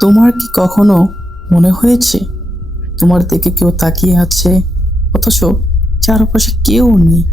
তোমার কি কখনো মনে হয়েছে? তোমার দিকে কেউ তাকিয়ে আছে? অথচ চারপাশে কেউ নেই।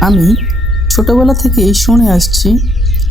আমি ছোটবেলা থেকেই শুনে আসছি,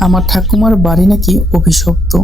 আমার ঠাকুমার বাড়ি নাকি অভিশপ্ত।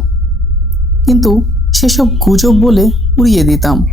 কিন্তু সেসব গুজব বলে উড়িয়ে দিতাম।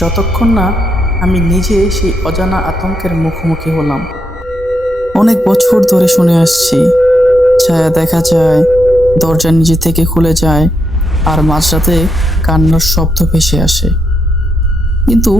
যতক্ষণ না আমি নিজে সেই অজানা আতঙ্কের মুখোমুখি হলাম। অনেক বছর ধরে শুনে আসছি ছায়া দেখা যায়, দরজা নিজে থেকে খুলে যায় আর মাঝরাতে কান্নার শব্দ ভেসে আসে। কিন্তু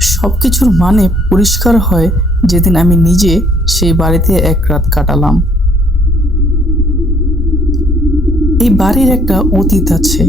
সব কিছুর মানে পরিষ্কার হয় যেদিন আমি নিজে সেই বাড়িতে এক রাত কাটালাম। এই বাড়ির একটা অতীত আছে,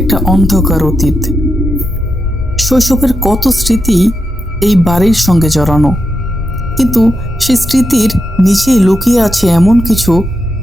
একটা অন্ধকার অতীত। শৈশবের কত স্মৃতি এই বাড়ির সঙ্গে জড়ানো। কিন্তু সেই স্মৃতির নিচেই লুকিয়ে আছে এমন কিছু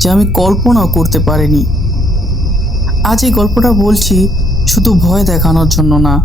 যা আমি কল্পনাও করতে পারিনি। আজ এই গল্পটা বলছি শুধু ভয় দেখানোর জন্য না,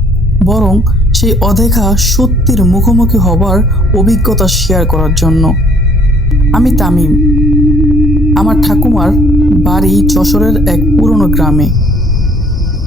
বরং সেই অদেখা সত্যির মুখোমুখি হবার অভিজ্ঞতা শেয়ার করার জন্য। আমি তামিম। আমার ঠাকুমার বাড়ি যশোরের এক পুরনো গ্রামে।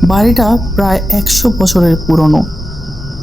বাড়িটা প্রায় একশো বছরের পুরনো।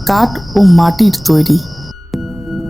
কাঠ ও মাটির তৈরি।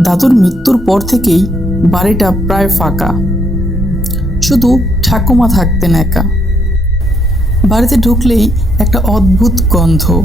দাদুর মৃত্যুর পর থেকেই বাড়িটা প্রায় ফাঁকা। শুধু ঠাকুমা থাকতেন একা। বাড়িতে ঢুকলেই একটা অদ্ভুত গন্ধ।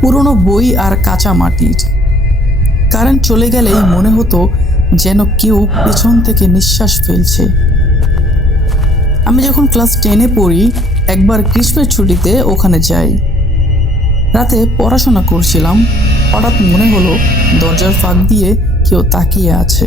পুরনো বই আর কাঁচা মাটির। কারেন্ট চলে গেলেই মনে হতো যেন কেউ পেছন থেকে নিঃশ্বাস ফেলছে। আমি যখন ক্লাস টেনে পড়ি, একবার গ্রীষ্মের ছুটিতে ওখানে যাই। রাতে পড়াশোনা করছিলাম, হঠাৎ মনে হলো দরজার ফাঁক দিয়ে কেউ তাকিয়ে আছে।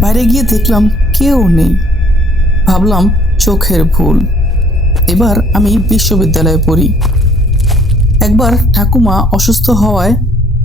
বাইরে গিয়ে দেখলাম কেউ নেই। ভাবলাম চোখের ভুল। এবার আমি বিশ্ববিদ্যালয়ে পড়ি। একবার ঠাকুমা অসুস্থ হওয়ায়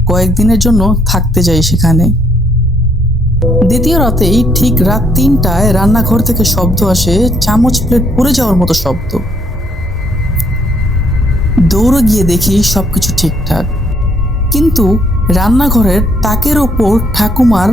কয়েকদিনের জন্য থাকতে যাই সেখানে। দ্বিতীয় রাতেই ঠিক রাত তিনটায় রান্নাঘর থেকে শব্দ আসে, চামচ প্লেট পড়ে যাওয়ার মতো শব্দ। দৌড়ে গিয়ে দেখি সবকিছু ঠিকঠাক। কিন্তু রান্নাঘরের তাকের ওপর ঠাকুমার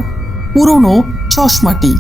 পুরনো চশমাটি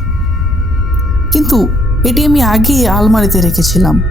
কিন্তু এটি আমি আগে আলমারিতে রেখেছিলাম।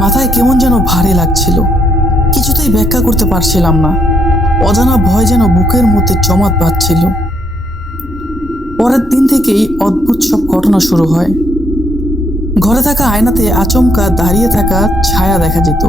মাথায় কেমন যেন ভারী লাগছিল। কিছুতেই ব্যাখ্যা করতে পারছিলাম না। অজানা ভয় যেন বুকের মধ্যে জমাট বাঁধছিল। পরের দিন থেকেই অদ্ভুত সব ঘটনা শুরু হয়। ঘরে থাকা আয়নাতে আচমকা দাঁড়িয়ে থাকা ছায়া দেখা যেত।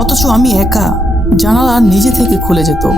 অথচ আমি একা জানালা নিজে থেকে খুলে যেত।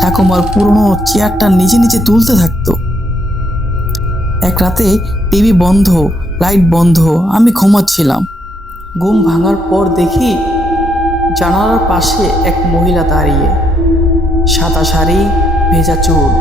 ঠাকুমার পুরনো চেয়ারটা নিজে নিজে তুলতে থাকতো। এক রাতে টিভি বন্ধ, লাইট বন্ধ, আমি ঘুমাচ্ছিলাম। ঘুম ভাঙার পর দেখি জানালার পাশে এক মহিলা দাঁড়িয়ে। সাদা শাড়ি, ভেজা চুল।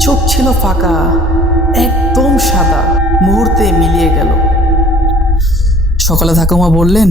চোখ ছিল ফাঁকা, একদম সাদা, মুহূর্তে মিলিয়ে গেল। সকালে ঠাকুমা বললেন,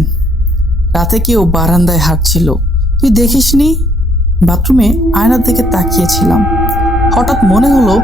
রাতে কেউ বারান্দায় হাঁটছিল, তুই দেখিসনি? বাথরুমে আয়নার দিকে তাকিয়েছিলাম। হঠাৎ মনে হলো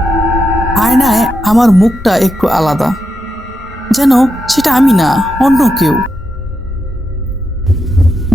আয়নায় আমার মুখটা একটু আলাদা। যেন সেটা আমি না, অন্য কেউ।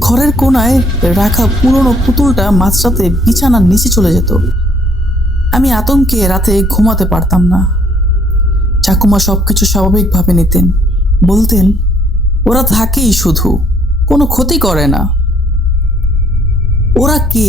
ঘরের কোনায় রাখা পুরনো পুতুলটা মাঝরাতে বিছানার নিচে চলে যেত। আমি আতঙ্কে রাতে ঘুমাতে পারতাম না। ঠাকুমা সব কিছু স্বাভাবিকভাবে নিতেন। বলতেন, ওরা থাকেই শুধু, কোনো ক্ষতি করে না। ওরা কে?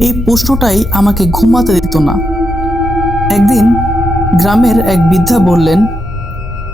এই প্রশ্নটাই আমাকে ঘুমাতে দিত না। একদিন গ্রামের এক বৃদ্ধা বললেন,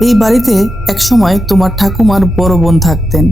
এই বাড়িতে একসময় তোমার ঠাকুমার বড় বোন থাকতেন।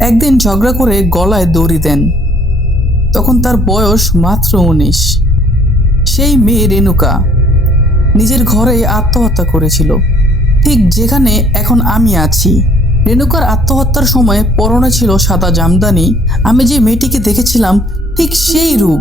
একদিন ঝগড়া করে গলায় দড়ি দেন। তখন তার বয়স মাত্র উনিশ। সেই মেয়ে রেণুকা নিজের ঘরে আত্মহত্যা করেছিল। ঠিক যেখানে এখন আমি আছি। রেণুকার আত্মহত্যার সময় পরনে ছিল সাদা জামদানি। আমি যে মেয়েটিকে দেখেছিলাম, ঠিক সেই রূপ।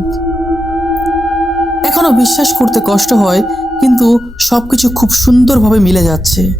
এখনও বিশ্বাস করতে কষ্ট হয় কিন্তু সবকিছু খুব সুন্দরভাবে মিলে যাচ্ছে।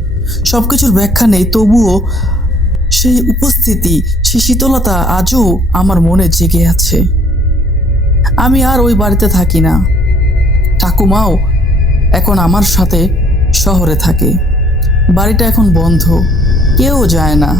সবকিছুর ব্যাখ্যা নেই, তবুও সেই উপস্থিতি, সেই শীতলতা আজও আমার মনে জেগে আছে। আমি আর ওই বাড়িতে থাকি না। ঠাকুমাও এখন আমার সাথে শহরে থাকে। বাড়িটা এখন বন্ধ, কেউ যায় না।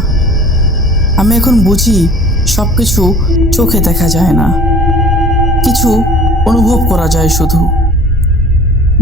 আমি এখন বুঝি সব কিছু চোখে দেখা যায় না। কিছু অনুভব করা যায় শুধু।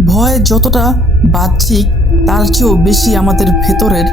ভয় যতটা বাহ্যিক, তার চেয়েও বেশি আমাদের ভেতরের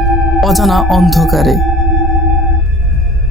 অজানা অন্ধকারে।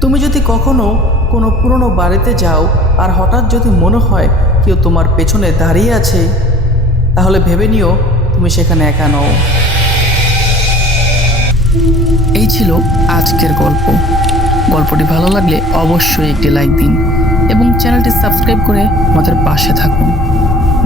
তুমি যদি কখনো কোনো পুরনো বাড়িতে যাও আর হঠাৎ যদি মনে হয় কেউ তোমার পেছনে দাঁড়িয়ে আছে, তাহলে ভেবে নিও তুমি সেখানে একা নও। এই ছিল আজকের গল্প। গল্পটি ভালো লাগলে অবশ্যই একটি লাইক দিন এবং চ্যানেলটি সাবস্ক্রাইব করে আমাদের পাশে থাকুন।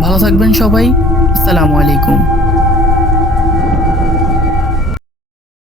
ভালো থাকবেন সবাই। আসসালামু আলাইকুম।